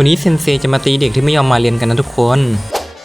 วันนี้เซนเซจะมาตีเด็กที่ไม่ยอมมาเรียนกันนะทุกคน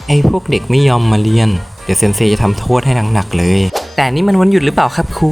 ไอ้พวกเด็กไม่ยอมมาเรียน เดี๋ยวเซนเซจะทำโทษให้หนักๆเลย แต่นี่มันวันหยุดหรือเปล่าครับครู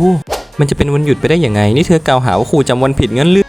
มันจะเป็นวันหยุดไปได้ยังไง นี่เธอกล่าวหาว่าครูจำวันผิดงั้นหรือ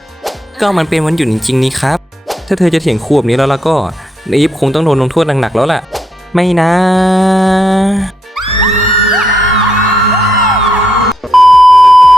ก็มันเป็นวันหยุดจริงๆนี่ครับ ถ้าเธอจะเถียงครูแบบนี้แล้วล้วก็อีฟคงต้องโดนลงโทษหนักๆแล้วล่ะ ไม่นะ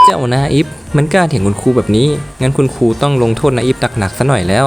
เจ้านาอิฟมันกล้าเถียงคุณครูแบบนี้ งั้นคุณครูต้องลงโทษนาอิฟหนักๆซะหน่อยแล้ว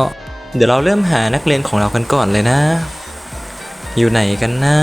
เดี๋ยวเราเริ่มหานักเรียนของเรากันก่อนเลยนะ อยู่ไหนกันนะ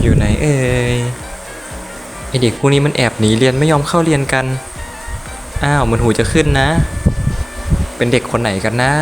อยู่ไหนเอ่ยไอเด็กพวกนี้มันแอบหนีเรียนไม่ยอมเข้าเรียนกัน อ้าวมันหูจะขึ้นนะ เป็นเด็กคนไหนกันนะ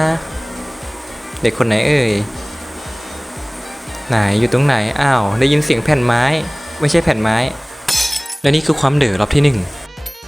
เด็กคนไหนเอ่ย ไหนอยู่ตรงไหน อ้าวได้ยินเสียงแผ่นไม้ ไม่ใช่แผ่นไม้ และนี่คือความเดือดรอบที่หนึ่ง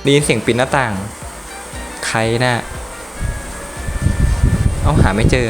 ได้ยินเสียงปิดหน้าต่าง ใครนะ่ะ เอาหาไม่เจอ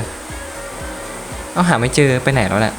เอาหาไม่เจอไปไหนแล้วแหละ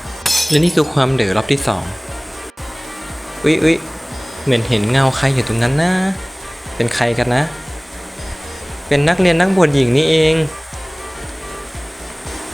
และนี่คือความเดือดรอบที่สองอุ้ยอุ้ยเหมือนเห็นเงาใครอยู่ตรงนั้นนะ เป็นใครกันนะ เป็นนักเรียนนักบวชหญิงนี่เอง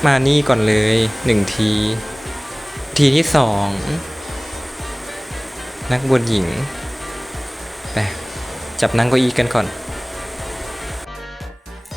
มานี่ก่อนเลยหนึ่งที ทีที่สองนักบวชหญิงไปจับนั่งเก้าอี้กันก่อน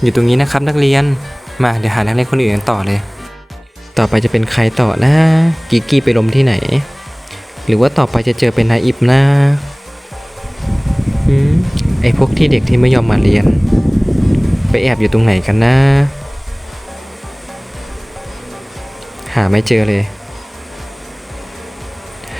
อยู่ตรงนี้นะครับนักเรียน มาเดี๋ยวหานักเรียนคนอื่นกันต่อเลย ต่อไปจะเป็นใครต่อนะกิกกี้ไปลมที่ไหน หรือว่าต่อไปจะเจอเป็นนายอิบนะอืมไอพวกที่เด็กที่ไม่ยอมมาเรียน ไปแอบอยู่ตรงไหนกันนะ หาไม่เจอเลย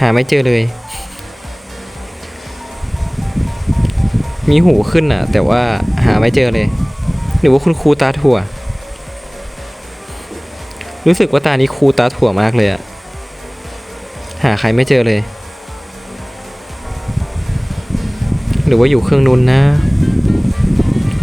หาไม่เจอเลย มีหูขึ้นอะ แต่ว่าหาไม่เจอเลย หรือว่าคุณครูตาถั่ว รู้สึกว่าตานี้ครูตาถั่วมากเลยอะหาใครไม่เจอเลย หรือว่าอยู่เครื่องนู้นนะ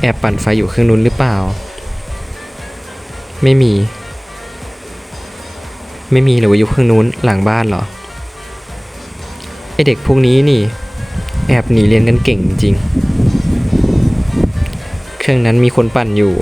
แอบปั่นไฟอยู่เครื่องนู้นหรือเปล่า ไม่มี ไม่มีหรือว่าอยู่เครื่องนู้นหลังบ้านเหรอไอเด็กพวกนี้นี่ แอบหนีเรียนกันเก่งจริง เครื่องนั้นมีคนปั่นอยู่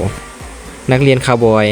นักเรียนคาวบอย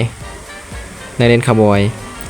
นักเรียนคาวบอย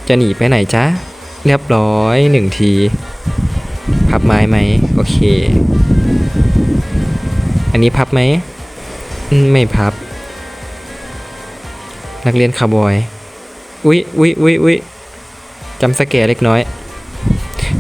จะหนีไปไหนจ๊ะ เรียบร้อยหนึ่งที พับไม้ไหม โอเค อันนี้พับไหม ไม่พับ นักเรียนคาวบอยอุ๊ยอุ๊ยอุ๊ยอุ๊ยจำสแกเล็กน้อย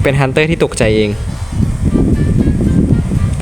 เป็นฮันเตอร์ที่ตกใจเอง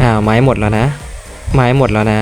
อ้าว ไม้หมดแล้วนะ ไม้หมดแล้วนะ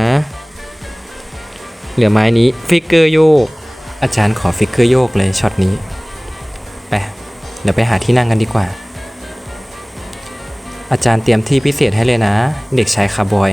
เหลือไม้นี้ ฟิกเกอร์โยก อาจารย์ขอฟิกเกอร์โยกเลยช็อตนี้ ไป เดี๋ยวไปหาที่นั่งกันดีกว่า อาจารย์เตรียมที่พิเศษให้เลยนะ เด็กชายคาร์บอย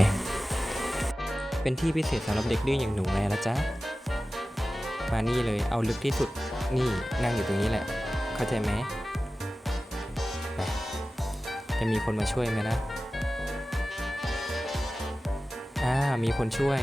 เป็นที่พิเศษสำหรับเด็กดื้ออย่างหนูไงละจ๊ะ มานี่เลย เอาลึกที่สุด นี่นั่งอยู่ตรงนี้แหละ เข้าใจไหมไปจะมีคนมาช่วยไหมนะ อ่า มีคนช่วย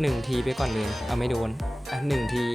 หนึ่งทีไปก่อนเลย เอาไม่โดน อะหนึ่งที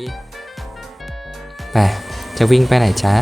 ไปจะวิ่งไปไหนจ๊ะ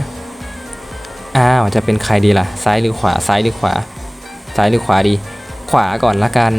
อ้าวจะเป็นใครดีล่ะ ซ้ายหรือขวาซ้ายหรือขวา ซ้ายหรือขวาดี ขวาก่อนละกัน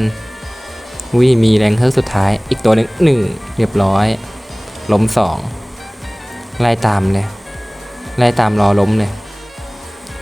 วิมีแรงเฮิร์กสุดท้ายอีกตัวหนึ่งหนึ่งเรียบร้อย ล้มสองไล่ตามเลยไล่ตามรอล้มเลย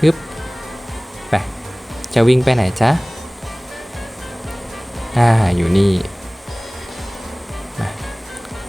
ฮึบไปจะวิ่งไปไหนจ๊ะอ่าอยู่นี่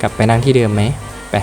กลับไปนั่งที่เดิมไหมไป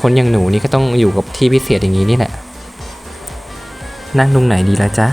คนอย่างหนูนี่ก็ต้องอยู่กับที่พิเศษอย่างนี้นี่แหละ นั่งตรงไหนดีละจ๊ะ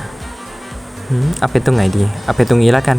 หืมเอาเป็นตรงไหนดี เอาเป็นตรงนี้แล้วกัน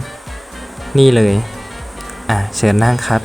นี่เลย อะเชิญนั่งครับ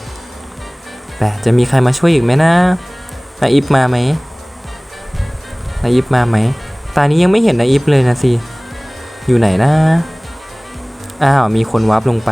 แต่จะมีใครมาช่วยอีกไหมนะนาอิฟมาไหมนาอิฟมาไหม ตานี้ยังไม่เห็นนาอิฟเลยนะสิ อยู่ไหนนะ อ้าว มีคนวาร์ปลงไป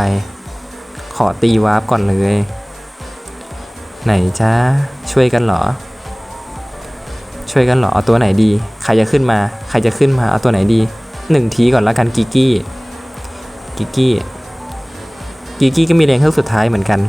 ขอตีวาร์ปก่อนเลย ไหนจ้าช่วยกันเหรอ ช่วยกันเหรอเอาตัวไหนดี ใครจะขึ้นมา ใครจะขึ้นมาเอาตัวไหนดีหนึ่งทีก่อนละกันกิกกี้กิกกี้กิกกี้ก็มีแรงเครื่องสุดท้ายเหมือนกัน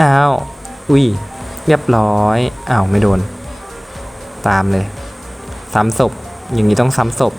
อ้าวอุ้ยเรียบร้อยอ้าวไม่โดน ตามเลยซ้ำศพอย่างนี้ต้องซ้ำศพ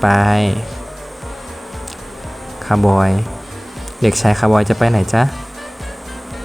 ไปคาร์บอย เด็กชายคาร์บอยจะไปไหนจ๊ะ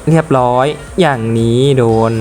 เรียบร้อย อย่างนี้โดน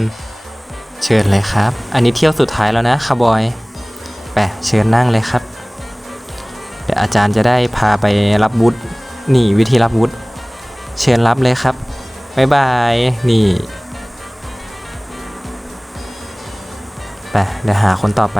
เชิญเลยครับ อันนี้เที่ยวสุดท้ายแล้วนะคาร์บอยไปเชิญนั่งเลยครับ เดี๋ยวอาจารย์จะได้พาไปรับวุฒินี่วิธีรับวุฒิเชิญรับเลยครับบ๊ายบายนี่ไปเดี๋ยวหาคนต่อไป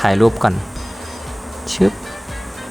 ถ่ายรูปก่อนชึบ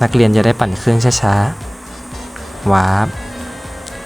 นักเรียนจะได้ปั่นเครื่องช้าๆวาร์ป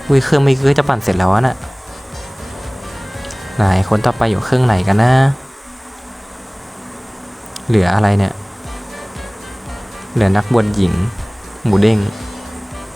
อุ้ยเครื่องไม่คือจะปั่นเสร็จแล้วอะน่ะ ไหนคนต่อไปอยู่เครื่องไหนกันนะ เหลืออะไรเนี่ย เหลือนักบวชหญิง หมูเด้ง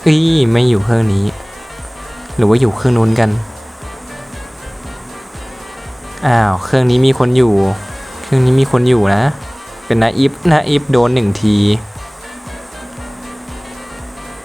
อี้ไม่อยู่เครื่องนี้ หรือว่าอยู่เครื่องนู้นกัน อ้าว เครื่องนี้มีคนอยู่ เครื่องนี้มีคนอยู่นะ เป็นนาอิฟนาอิฟโดนหนึ่งที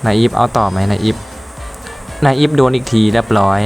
นาอิฟเอาต่อไหมนาอิฟนาอิฟโดนอีกทีเรียบร้อย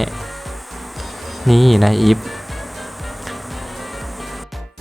นี่นาอิฟ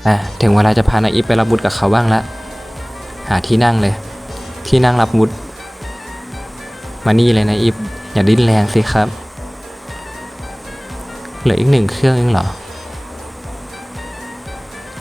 อะถึงเวลาจะพานาอิฟไปรับบุตรกับเขาบ้างละ หาที่นั่งเลย ที่นั่งรับบุตรมานี่เลยนาอิฟอย่าดิ้นแรงสิครับ เหลืออีกหนึ่งเครื่องเองเหรอ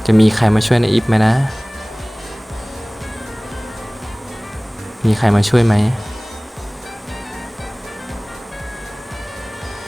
จะมีใครมาช่วยนาอิฟไหมนะ มีใครมาช่วยไหม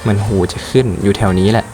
เหมือนหูจะขึ้นอยู่แถวนี้แหละ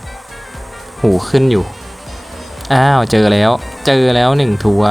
หูขึ้นอยู่ อ้าวเจอแล้ว เจอแล้วหนึ่งตัว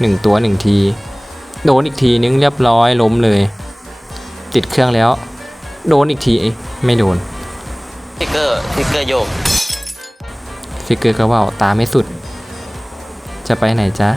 หนึ่งตัวหนึ่งที โดนอีกทีนึงเรียบร้อยล้มเลย ติดเครื่องแล้ว โดนอีกทีเอ้ยไม่โดนสติ๊กเกอร์สติ๊กเกอร์โยกฟิกเกอร์ก็ว่าวตาไม่สุด จะไปไหนจ๊ะ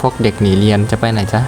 พวกเด็กหนีเรียนจะไปไหนจ๊ะ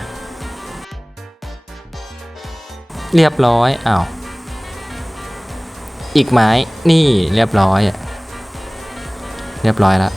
เรียบร้อยอ้าวอีกไม้นี่เรียบร้อยอะ เรียบร้อยละ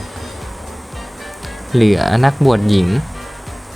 เหลือนักบวชหญิง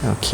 โอเค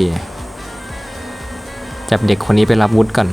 จับเด็กคนนี้ไปรับวุฒิก่อน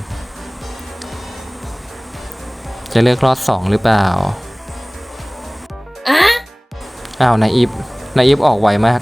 จะเลือกรอดสองหรือเปล่าอ้าวนายอีฟนายอีฟออกไวมาก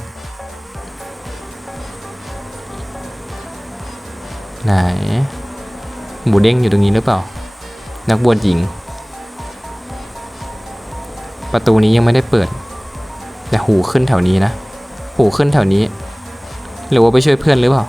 ไหนหมูเด้งอยู่ตรงนี้หรือเปล่า นักบวชหญิง ประตูนี้ยังไม่ได้เปิด แต่หูขึ้นแถวนี้นะ หูขึ้นแถวนี้ หรือว่าไปช่วยเพื่อนหรือเปล่า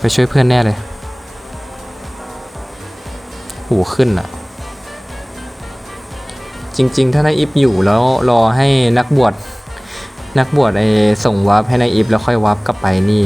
ไปช่วยเพื่อนแน่เลย หูขึ้นอะจริง ๆ ถ้านายอิฟอยู่แล้วรอให้นักบวชนักบวชไอส่งวาร์ปให้นายอิฟแล้วค่อยวาร์ปกลับไปนี่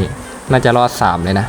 น่าจะรอดสามเลยนะ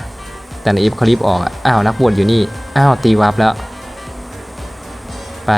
แต่นายอิฟเขารีบออกอะอ้าวนักบวชอยู่นี่ อ้าวตีวาร์ปแล้ว ไป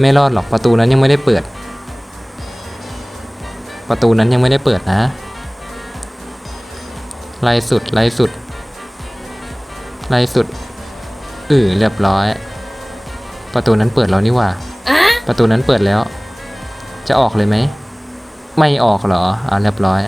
ไม่รอดหรอกประตูนั้นยังไม่ได้เปิด ประตูนั้นยังไม่ได้เปิดนะไล่สุดไล่สุดไล่สุดอือเรียบร้อย ประตูนั้นเปิดแล้วนี่ว่า ประตูนั้นเปิดแล้ว จะออกเลยไหม ไม่ออกเหรออ่าเรียบร้อย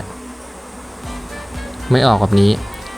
ไม่ออกแบบนี้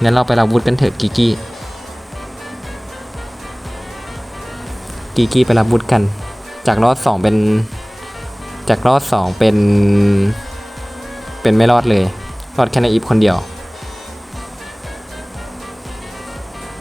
งั้นเราไปรับวุธกันเถอะกิกกี้กิกกี้ไปรับวุธกัน จากรอดสองเป็น จากรอดสองเป็น เป็นไม่รอดเลย รอดแค่ในอีฟคนเดียว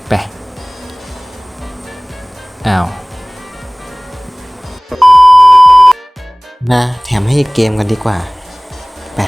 ไปอ้าวมาแถมให้อีกเกมกันดีกว่าไป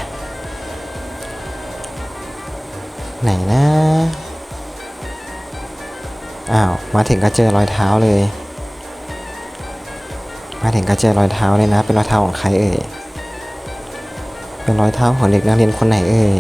ไหนนะ อ้าว มาถึงก็เจอรอยเท้าเลย มาถึงก็เจอรอยเท้าเลยนะ เป็นรอยเท้าของใครเอ่ย เป็นรอยเท้าของเด็กนักเรียนคนไหนเอ่ย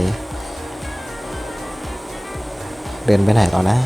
เดินไปไหนแล้วนะ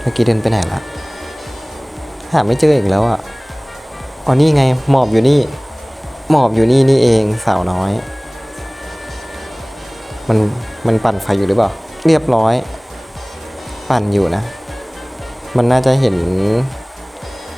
เมื่อกี้เดินไปไหนละหาไม่เจออีกแล้วอะอ๋อนี่ไง หมอบอยู่นี่ หมอบอยู่นี่นี่เองสาวน้อย มันมันปั่นไฟอยู่หรือเปล่า เรียบร้อย ปั่นอยู่นะ มันน่าจะเห็น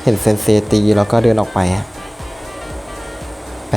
เห็นเซนเซตีแล้วก็เดินออกไปไป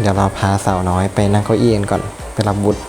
เดี๋ยวเราพาสาวน้อยไปนั่งเก้าอี้กันก่อนไปรับบุตร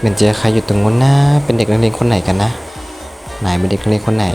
เป็นเจอใครอยู่ตรงนู้นนะเป็นเด็กนักเรียนคนไหนกันนะไหนเป็นเด็กนักเรียนคนไหน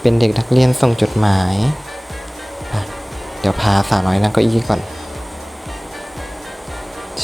เป็นเด็กนักเรียนส่งจดหมายเดี๋ยวพาสาวน้อยนั่งเก้าอี้ก่อน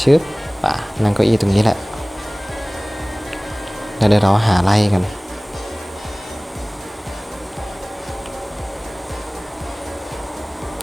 ชึบป่ะนั่งเก้าอี้ตรงนี้แหละแล้วเดี๋ยวเราหาไล่กัน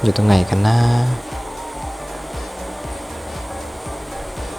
อยู่ตรงไหนกันนะ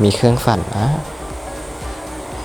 มีเครื่องสั่นนะ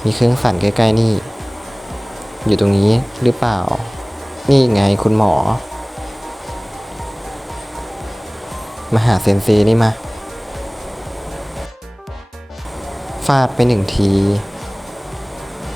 มีเครื่องสั่นใกล้ๆนี่ อยู่ตรงนี้หรือเปล่า นี่ไงคุณหมอ มาหาเซนเซนี่มา ฟาดไปหนึ่งที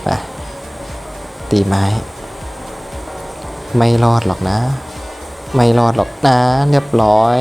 ไปตีไม้ ไม่รอดหรอกนะ ไม่รอดหรอกนะเรียบร้อย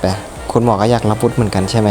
ไปคุณหมอก็อยากรับบุตรเหมือนกันใช่ไหม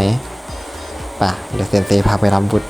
ป่ะเดี๋ยวเซนเซพาไปรับบุตร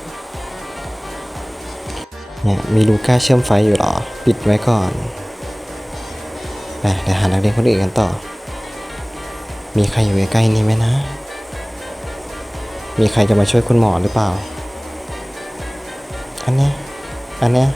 เนี่ยมีลูก้าเชื่อมไฟอยู่หรอ ปิดไว้ก่อนไปเดี๋ยวหานักเรียนคนอื่นกันต่อ มีใครอยู่ใกล้ๆนี้ไหมนะ มีใครจะมาช่วยคุณหมอหรือเปล่า อันเนี้ยอันเนี้ย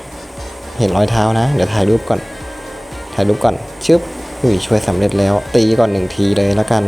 เห็นรอยเท้านะ เดี๋ยวถ่ายรูปก่อน ถ่ายรูปก่อน ชึบอุ้ยช่วยสำเร็จแล้ว ตีก่อนหนึ่งทีเลยแล้วกัน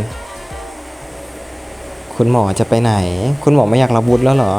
คุณหมอจะไปไหน คุณหมอไม่อยากรับวุธแล้วเหรอ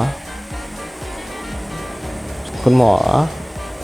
คุณหมอ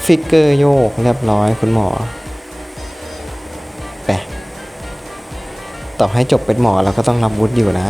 ฟิกเกอร์โยกเรียบร้อย คุณหมอไปต่อให้จบเป็นหมอเราก็ต้องรับวุฒิอยู่นะ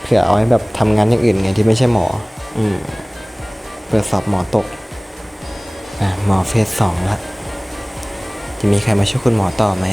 เผื่อเอาไว้แบบทำงานอย่างอื่นไงที่ไม่ใช่หมอ อืมเปิดสอบหมอตก อะหมอเฟสสองละ จะมีใครมาช่วยคุณหมอต่อไหม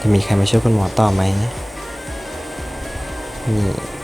จะมีใครมาช่วยคุณหมอต่อไหมนี่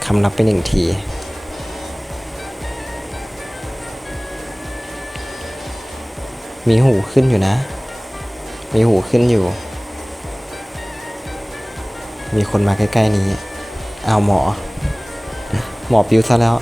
คำนับไปหนึ่งที มีหูขึ้นอยู่นะ มีหูขึ้นอยู่ มีคนมาใกล้ ๆ นี้ เอาหมอ หมอปิวซะแล้ว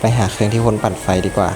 ไปหาเครื่องที่คนปั่นไฟดีกว่า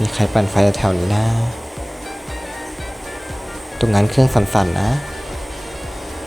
มีใครปั่นไฟแถวนี้นะ ตรงนั้นเครื่องสั่นๆนะ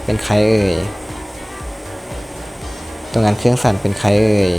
เป็นใครเอ่ย ตรงนั้นเครื่องสั่นเป็นใครเอ่ย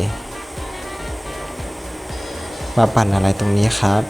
มาปั่นอะไรตรงนี้ครับ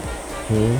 หืม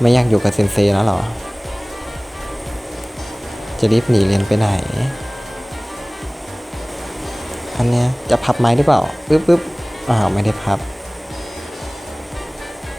ไม่อยากอยู่กับเซนเซแล้วหรอ จะรีบหนีเรียนไปไหน อันเนี้ยจะพับไม้หรือเปล่าปึ๊บปึ๊บอ้าวไม่ได้พับ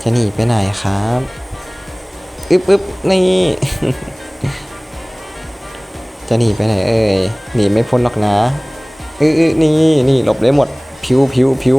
จะหนีไปไหนครับอึ๊บอึบนี่ จะหนีไปไหนเอ่ยหนีไม่พ้นหรอกนะอื้ออนี่นี่หลบได้หมดผิวผิวผิว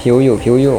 ผิวอยู่ผิวอยู่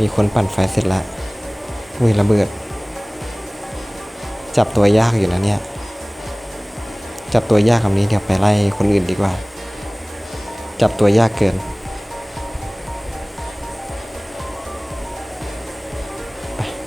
มีคนปั่นไฟเสร็จแล้วมือระเบิด จับตัวยากอยู่นะเนี่ย จับตัวยากคำนี้เดี๋ยวไปไล่คนอื่นดีกว่า จับตัวยากเกิน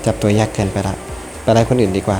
จับตัวยากเกินไปละไปไล่คนอื่นดีกว่า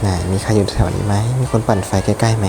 ไหนมีใครอยู่แถวนี้ไหม มีคนปั่นไฟใกล้ๆไหม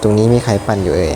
ตรงนี้มีใครปั่นอยู่เอ่ย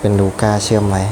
เป็นลูก้าเชื่อมไว้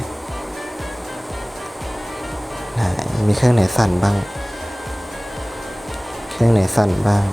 ไหนมีเครื่องไหนสั่นบ้าง เครื่องไหนสั่นบ้าง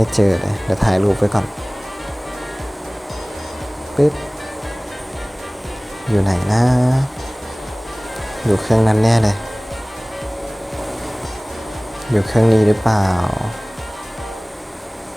ไม่เจอเลยเดี๋ยวถ่ายรูปไว้ก่อนปึ๊บอยู่ไหนนะอยู่เครื่องนั้นแน่เลย อยู่เครื่องนี้หรือเปล่า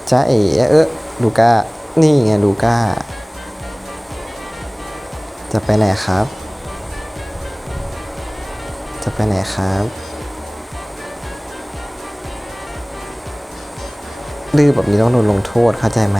จ้าเอ๋เออลูก้า นี่ไงลูก้า จะไปไหนครับ จะไปไหนครับ ดื้อแบบนี้ต้องโดนลงโทษเข้าใจไหม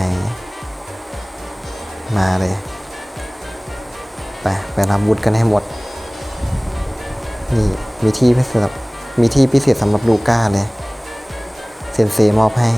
มาเลย ไป ไปรับวุธกันให้หมด นี่ มีที่พิเศษมีที่พิเศษสำหรับลูก้าเลย เซนเซมอบให้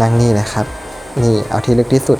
นั่งนี่เลยครับ นี่เอาที่ลึกที่สุด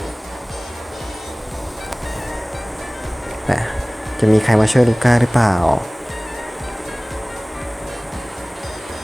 แต่จะมีใครมาช่วยลูก้าหรือเปล่า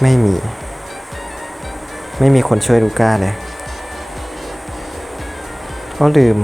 ไม่มี ไม่มีคนช่วยลูก้าเลย ก็ลืม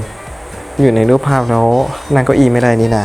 อยู่ในรูปภาพแล้วนั่งเก้าอี้ไม่ได้นี่นะ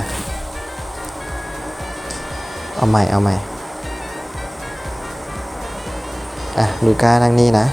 เอาใหม่ เอาใหม่อะลูก้านั่งนี่นะ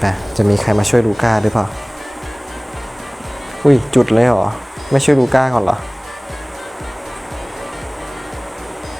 ไปจะมีใครมาช่วยลูก้าหรือเปล่า อุ้ย จุดเลยเหรอ ไม่ช่วยลูก้าก่อนเหรอ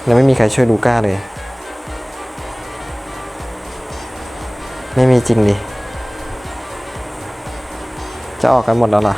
แล้วไม่มีใครช่วยลูก้าเลย ไม่มีจริงดิ จะออกกันหมดแล้วเหรอ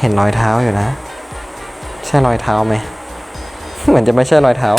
เห็นรอยเท้าอยู่นะ ใช่รอยเท้าไหม เหมือนจะไม่ใช่รอยเท้า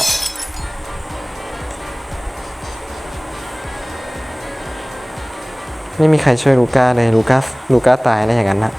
ไม่มีใครช่วยลูก้าเลยลูก้าลูก้าตายนะอย่างนั้นนะ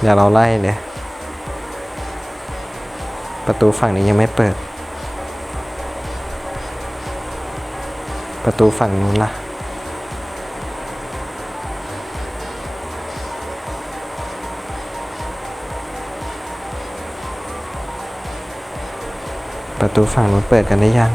เดี๋ยวเราไล่เลย ประตูฝั่งนี้ยังไม่เปิด ประตูฝั่งนู้นล่ะ ประตูฝั่งนู้นเปิดกันได้ยัง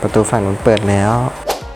ประตูฝั่งนู้นเปิดแล้ว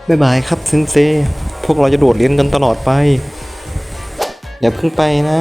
บ๊ายบายครับซินเซพวกเราจะโดดเรียนกันตลอดไป อย่าเพิ่งไปนะ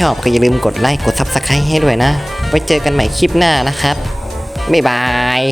ชอบก็อย่าลืมกดไลค์กด Subscribe ให้ด้วยนะ ไว้เจอกันใหม่คลิปหน้านะครับ บ๊ายบาย